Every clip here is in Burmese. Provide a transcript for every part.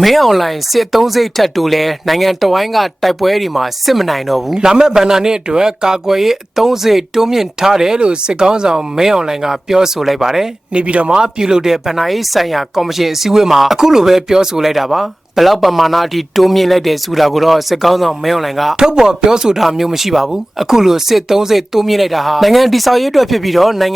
မင်းအွန်လိုင်းစစ်သုံးစိတ်ထက်တူလဲနိုင်ငံတော်ဝိုင်းကတိုက်ပွဲတွေမှာစစ်မနိုင်တော့ဘူးလာမယ့်ဗန္နာနှစ်အတွက်ကာကွယ်ရေးအသုံးစိတ်တိုးမြင့်ထားတယ်လို့စစ်ကောင်းဆောင်မင်းအွန်လိုင်းကပြောဆိုလိုက်ပါတယ်နေပြည်တော်မှာပြုလုပ်တဲ့ဗန္နာရေးဆိုင်ရာကော်မရှင်အစည်းအဝေးမှာအခုလိုပဲပြောဆိုလိုက်တာပါ ဘယ်လောက်ပမာဏအထိတိုးမြင့်လိုက်တယ်ဆိုတာကိုတော့စစ်ကောင်းဆောင်မင်းအွန်လိုင်းကထုတ်ပေါ်ပြောဆိုတာမျိုးမရှိပါဘူးအခုလိုစစ်သုံးစိတ်တိုးမြင့်လိုက်တာဟာနိုင်ငံတည်ဆောက်ရေးအတွက်ဖြစ်ပြီးတော့နိုင်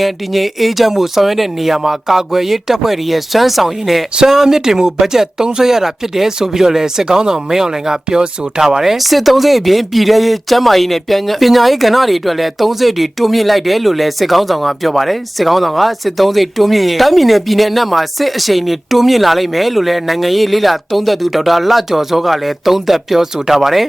ငံတည်ငြိမ်အေးချမ်းမှုဆောင်ရွက်တဲ့နေရာမှာကာကွယ်ရေးတပ်ဖွဲ့တွေရဲ့စွမ်းဆောင်ရည်နဲ့စွမ်းအားမြင့်တင်မှုဘတ်ဂျက်သုံးစွဲရတာဖြစ်တယ်ဆိုပြီးတော့လည်းစစ်ကောင်းဆောင်မင်းအွန်လိုင်းကပြောဆိုထားပါတယ်စစ်သုံးစိတ်အပြင်ပြည်ထရေးကျန်းမာရေးနဲ့ပညာပညာရေးကဏ္ဍတွေအတွက်လည်းသုံးစိတ်တွေတိုးမြင့်လိုက်တယ်လို့လည်းစစ်ကောင်းဆောင်ကပြောပါတယ်စစ်ကောင်းဆောင်ကစစ်သုံးစိတ်တိုးမြင့်ရင်တိုင်းပြည်နယ်ပြည်နယ်အနှံ့မှာစစ်အရှိန်တွေတိုးမြင့်လာလိမ့်မယ်လို့လည်းနိုင်ငံရေးလေးလာသုံးသက်သူဒေါက်တာလှကျော်စောကလည်းသုံးသက်ပြောဆိုထားပါတယ်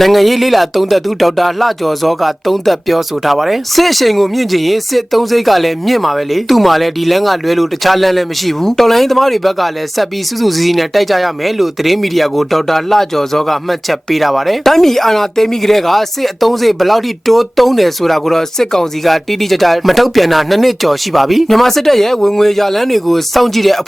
နိုင်ငံရေးလေးလာသုံးသက်သူဒေါက်တာလှကျော်စောကသုံးသက်ပြောဆိုထားပါတယ်စစ်အရှိန်ကိုမြင့်ချင်ရင်စစ်သုံးစိတ်ကလည်းမြင့်မှာပဲလေသူ့မှာလည်းဒီလမ်းကလွဲလို့တခြားလမ်းလည်းမရှိဘူးတော်လိုင်းသမားတွေဘက်ကလည်းဆက်ပြီးစုစုစည်းစည်းနဲ့တိုက်ကြရမယ်လို့သတင်းမီဒီယာကိုဒေါက်တာလှကျော်စောကမှတ်ချက်ပေးထားပါတယ်တိုင်းပြည်အာဏာသိမ်းပြီးကတည်းကစစ်အသုံးစိတ်ဘယ်လောက်ထိတိုးသုံးတယ်ဆိုတာကိုတော့စစ်ကောင်စီကတိတိကျကျမထုတ်ပြန်တာနှစ်နှစ်ကျော်ရှိပါပြီမြန်မာစစ်တပ်ရဲ့ဝင်ငွေရလန်းတွေကိုစောင့်ကြည့်တဲ့အ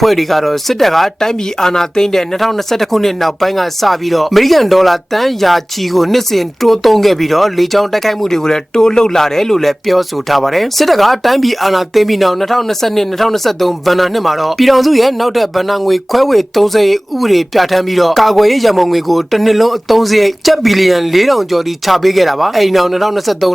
ဖွဲ့တွေကတော့စစ်တပ်ကတိုင်းပြည်အာဏာသိမ်းတဲ့2021ခုနှစ်နောက်ပိုင်းကစပြီးတော့အမေရိကန်ဒေါ်လာတန်ရာချီကိုနှစ်စဉ်တိုးသုံးခဲ့ပြီးတော့လေကြောင်းတိုက်ခိုက်မှုတွေကိုလည်းတိုးလုပ်လာတယ်လို့လည်းပြောဆိုထားပါတယ်စစ်တပ်ကတိုင်းပြည်အာဏာသိမ်းပြီးနောက်2022 2023ဘဏ္ဍာနှစ်မှာတော့ပြည်ထောင်စုရဲ့နောက်ထပ်ဘဏ္ဍာငွေခွဲဝေ30ရေးဥပဒေပြဋ္ဌာန်းပြီးတော့ကာကွယ်ရေးရန်ပုံငွေကိုတစ်နှစ်လုံးအသုံးစရိတ်ကျပ်ဘီလီယံ4000ကျော်ထိချပေးခဲ့တာပါအဲဒီနောက်2023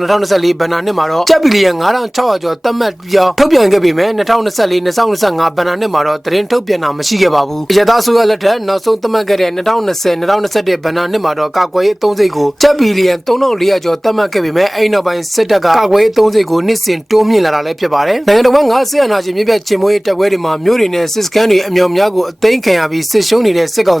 2024ဘဏ္ဍာနှစ်မှာတော့ကျပ်ဘီလီယံ9600ကျော်သတ်မှတ်ပြောင်းထုတ်ပြန်ခဲ့ပေမဲ့2024 2025ဘဏ္ဍာနှစ်မှာတော့သတင်းထုတ်ပြန်တာမရှိခဲ့ပါဘူးအရသာဆိုရလက်ထက်နောက်ဆုံးသတ်မှတ်ခဲ့တဲ့2020 2021ဘဏ္ဍာနှစ်မှာတော့ကာကွယ်ရေးအသုံးစရိတ်ကိုကျပ်ဘီလီယံ3400ကျော်သတ်မှတ်ခဲ့ပေမဲ့အဲဒီနောက်ပိုင်းစစ်တပ်ကကာကွယ်ရေးအသုံးစရိတ်ကိုနှစ်စဉ်တိုးမြင့်လာတာလည်းဖြစ်ပါတယ်နိုင်ငံတော်ကစစ်အာဏာရှင်မြစ်ပြတ်ချင်မွေးတပ်ပွဲတွေမှာမြို့တွေနဲ့စစ်စခန်းတွေအမြောက်များကိုအသိမ်းခံရပြီးစစ်ရှုံးနေတဲ့စစ်ကောင်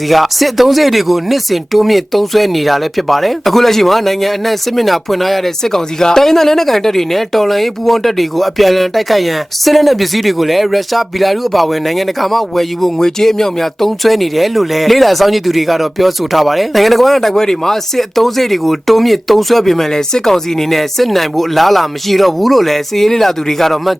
စီကစစ်အသုံးစရိတ်တွေကိုနှစ်စဉ်တိုးမြင့်သုံးစွဲနေတာလည်းဖြစ်ပါတယ်အခုလက်ရှိမှာနိုင်ငံအနှံ့စစ်မျက်နှာဖွင့်ထားရတဲ့စစ်ကောင်စီကတိုင်းဒေသလက်နက်ကိုင်တပ်တွေနဲ့တော်လှန်ရေးပူးပေါင်းတပ်တွေကိုအပြန်အလှန်တိုက်ခိုက်ရန်စစ်လက်နက်ပစ္စည်းတွေကိုလည်းရုရှားဘီလာရုအပါအဝင်နိုင်ငံတကာမှဝယ်ယူဖို့ငွေကြေးအမြောက်များသုံးစွဲနေတယ်လို့လည်းလေးလာဆောင်ကြည့်သူတွေကတော့ပြောဆိုထားပါတယ်နိုင်ငံတကာတိုက်ပွဲတွေမှာစစ်အသုံးစရိတ်တွေကိုတိုးမြင့်သုံးစွဲပေမဲ့လည်းစစ်ကောင်စီအနေနဲ့စစ်နိုင်ဖို့အလားအလာမရှိတော့ဘူးလို့လည်းစီးရေးလေးလာသူတွေကတော့မှတ်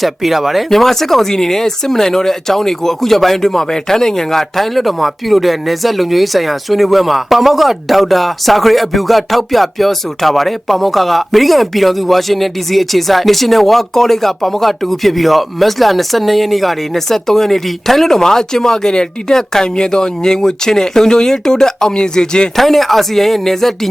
ချက်ပေးထားပါတယ်မြန်မာစစ်ကောင်စီအနေနဲ့စစ်မနိုင်တော့တဲ့အကြောင်းတွေကိုအခုကြပိုင်းအတွင်းမှာပဲထိုင်းနိုင်ငံကထိုင်းလွှတ်တော်မှာပြုလုပ်တဲ့နေဆက်လုံခြုံရေးဆိုင်ရာဆွေးနွေးပွဲမှာပါမောက်ကဒေါက်တာစာခရီအဘူကထောက်ပြပြောဆိုထားပါတယ်ပါမောက်ကကအမေရိကန်ပြည်ထောင်စုဝါရှင်တန် DC အခြေစိုက် National War College ကပါမောက်ကတူဖြစ်ပြီးတော့မက်စလာ22ရက်နေ့ကနေ23ရက်နေ့ထိထိုင်းလွှတ်တော်မှာကျင်းပခဲ့တဲ့တည်တက်ခိုင်မြဲသောငြိမ်ဝှချင်းနဲ့လုံခြုံရေးတိုးတက်အောင်မြင်စေခြင်းထိုင်းနဲ့အာဆီယံရဲ့နေဆက်တည်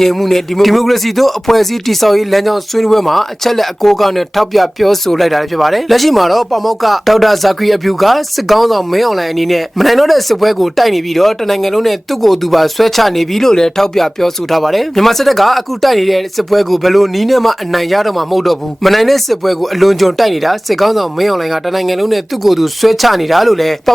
ငြိမ်မှုနဲ့ဒီမိုကရေစီတို့အဖွဲ့အစည်းတည်ဆောက်ရေးလမ်းကြောင်းဆွေးနွေးပွဲမှာအချက်လက်အကိုးကောင်းနဲ့ထောက်ပြပြောဆိုလိုက်တာလည်းဖြစ်ပါတယ်လက်ရှိမှာတော့ပါမောက်ကဒေါက်တာဇာခရီအဖြူကစစ်ကောင်းဆောင်မင်းအောင်လှိုင်အနေနဲ့မနိုင်တော့တဲ့စစ်ပွဲကိုတိုက်နေပြီးတော့တနိုင်ငံလုံးနဲ့သူ့ကိုယ်သူပါဆွဲချနေပြီလို့လည်းထောက်ပြပြောဆိုထားပါတယ်မြန်မာစစ်တပ်ကအခုတိုက်နေတဲ့စစ်ပွဲကိုဘယ်လိုနီးနဲ့မှအနိုင်ရတော့မှာမဟုတ်တော့ဘူးမနိုင်တဲ့စစ်ပွဲကိုအလွန်ကြုံတိုက်နေတာစစ်ကောင်းဆောင်မင်းအောင်လှိုင်ကတနိုင်ငံလုံးနဲ့သူ့ကိုယ်သူဆွဲချနေတာလို့လည်းပါ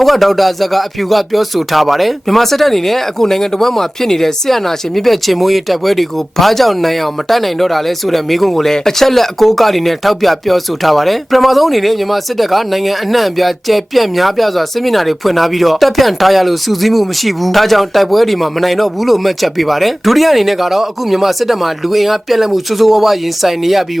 မောက်ကဒေါက်တာဇာကအဖြူကပြောဆိုထားပါတယ်မြန်မာစစ်တပ်အနေနဲ့အခုနိုင်ငံတော်မှာဖြစ်နေတဲ့စစ်အာဏာရှင်မြစ်ပြတ်ချေမိုးရေးတပ်ပွဲတွေကိုဘာကြောင့်နိုင်အောင်မတိုက်နိုင်တော့တာလဲဆိုတဲ့မေးခွန်းကိုလည်းအချက်လက်အကိုးအကားတွေနဲ့ထောက်ပြပြောဆိုထားပါတယ်ပထမဆုံးအနေနဲ့မြန်မာစစ်တပ်ကနိုင်ငံအနှံ့အပြားကျဲပြန့်များပြားစွာစစ်မျက်နှာတွေဖွင့်ထားပြီးတော့တပ်ဖြန့်ထားရလို့စူးစီးမှုမရှိဘူးဒါကြောင့်တိုက်ပွဲတွေမှာမနိုင်တော့ဘူးလို့မှတ်ချက်ပေးပါတယ်ဒုတိယအနေနဲ့ကတော့အခုမြန်မာစစ်တပ်မှာလူအင်အားပြက်လက်မှုဆိုးဆိုးဝါးဝါရင်ဆိုင်နေရပြီး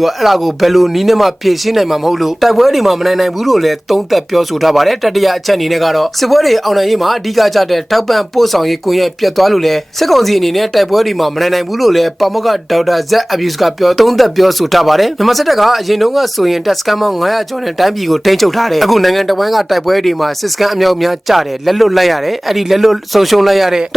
တော့အဲ့ဒါကိုဘယ်လိုနီးနဲ့မှဖြေရှင်းနိုင်မှာမဟုတ်လို့တိုက်ပွဲတွေမှာမနိုင်နိုင်ဘူးလို့လည်းသုံးသပ်ပြောဆိုထားပါတယ်တတိယအချက်အနေနဲ့ကတော့စစ်ပွဲတွေအောင်နိုင်ရေးမှာအဓိကကျတဲ့ထောက်ပံ့ပို့ဆောင်ရေးကွန်ရက်ပြတ်သွားလို့လည်းစစ်ကောင်စီအနေနဲ့တိုက်ပွဲတွေမှာမနိုင်နိုင်ဘူးလို့လည်းပါမောက္ခဒေါက်တာဇက်အဘျူးကပြောသုံးသပ်ပြောဆိုထားပါတယ်မြန်မာစစ်တပ်ကအရင်တုန်းကဆိုရင်တက်စကန်ပေါင်း900ကျော်နဲ့တိုင်းပြည်ကိုထိန်းချုပ်ထားတယ်အခုနိုင်ငံတော်ဝန်ကတိုက်ပွဲတွေမှာစစ်စကန်အမြောက်များကြတယ်လက်လွတ်လိုက်ရတယ်အဲ့ဒီလက်လွတ်ဆုံးရှုံးလိုက်ရတဲ့တ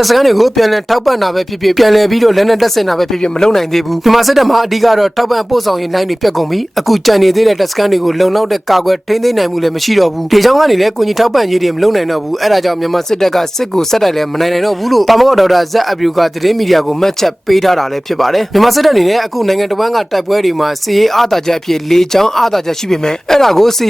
က်စကန်တွေကိုပြန်လည်ထောက်ပံ့တာပဲဖြစ်ဖြစ်ပြန်လည်ပြီးတော့လက်နက်တက်ဆင်တာပဲဖြစ်ဖြစ်မလုပ်နိုင်သေးဘူးမြန်မာစစ်တပ်မှာအဓိကတော့ထောက်ပံ့ပို့ဆောင်ရေးလိုင်းတွေပြတ်ကုန်ပြီအခုကြံနေသေးတဲ့တက်စကန်တွေကိုလုံလောက်တဲ့ကာကွယ်ထိန်းသိမ်းနိုင်မှုလည်းမရှိတော့ဘူးဒီကြောင့်ကနေလည်းကိုကြီးထောက်ပံ့ရေးတွေမလုပ်နိုင်တော့ဘူးအဲ့ဒါကြောင့်မြန်မာစစ်တပ်ကစစ်ကိုဆက်တိုက်လည်းမနိုင်နိုင်တော့ဘူးလို့ပါမောက္ခဒေါက်တာဇက်အဘျူကသတင်းမီဒီယာကိုမှတ်ချက်ပေးထားတာလည်းဖြစ်ပါတယ်မြန်မာစစ်တပ်အနေနဲ့အခုနိုင်ငံတော်ဝန်ကတိုက်ပွဲတွေမှာစီရေးအားတာချက်အဖြစ်လေချောင်းအားတာချက်ရှိပေမဲ့အဲ့ဒါကိုစီ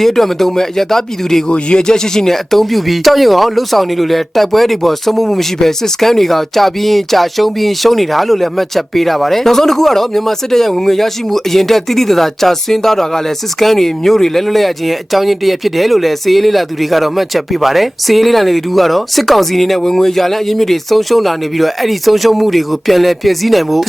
ရေးအတွက်မသုံးမဲ့အရသားပြည်သူတွေကိုရွေချက်ရှိရှိနဲ့အသုံးပြုပြီးကြောက်ရွံ့အောင်လှုပ်ဆောင်နေလို့လည်းတိုက်ပွဲတွေပေါ်စုံမှုမှုမရှိဘဲစစ်စကန်တွေကကြာပြီးရင်ကြာရှုံးပြီးရင်ရှုံးနေတာလို့လည်းမှတ်ချက်ပေးထားပါတယ်နောက်ဆုံးတစ်ခုကတော့မြန်မာစစ်တပ်ရဲ့ဝင်ငွေရရှိမှုအရင်တက်တိတိတသာကြာဆွင်းသားတာကလည်းစစ်စကန်တွေမျိုးတွေလဲလွတ်လပ်ရခြင်းရဲ့အကြောင်းရင်းတစ်ရပ်ဖြစ်တယ်လို့လည်းစီရေးလေးလာသူတွေကတော့မှတ်ချက်ပေးပါတယ်စီရေးလေးလာနေသူကတော့စစ်ကောင်စီအနေနဲ့ဝင်ငွေရလန်းအရင်းမြစ်တွေဆုံးရှုံးလာနေပြီးတော့အဲ့ဒီဆုံးရှုံးမှုတွေကိုပြန်လည်ပြင်ဆည်းနိုင်ဖို့တ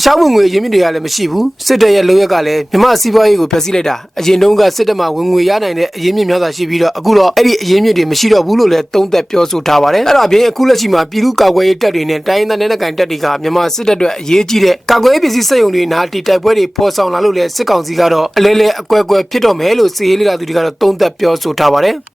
ခြားဝင်ငွေအရင်းမြစ်တွေကလည်းမရှိဘူးစစ်တပ်ရဲ့လုပ်ရက်ကလည်းမြန်မာစီးပွားရေးကိုဖျက်ဆီးလိုက်တာအရင်တုန်းကစစ်တပ်မှာဝင်ငွေရနိုင်တဲ့အရင်းမြစ်များစွာရှိပြီးတော့အခုတော့အဲ့ဒီအရင်းမြစ်တွေမရှိတော့ဘူးလို့လည်းသုံးသပ်ပြောဆိုထားပါတယ်အဲ့ဒါပြင်အခုလက်ရှိမှာပြည်သူ့ကာကွယ်ရေးတပ်တွေနဲ့တိုင်းရင်းသားနယ်နက်ကိုင်တပ်တွေကမြန်မာစစ်တပ်အတွက်အရေးကြီးတဲ့ကာကွယ်ရေးပစ္စည်းစက်ရုံတွေနားတီတိုက်ပွဲတွေဖော်ဆောင်လာလို့လည်းစစ်ကောင်စီကတော့အလဲလဲအကွဲကွဲဖြစ်တော့မယ်လို့စီရေးလေ့လာသူတွေကတော့သုံးသပ်ပြောဆိုထားပါတယ်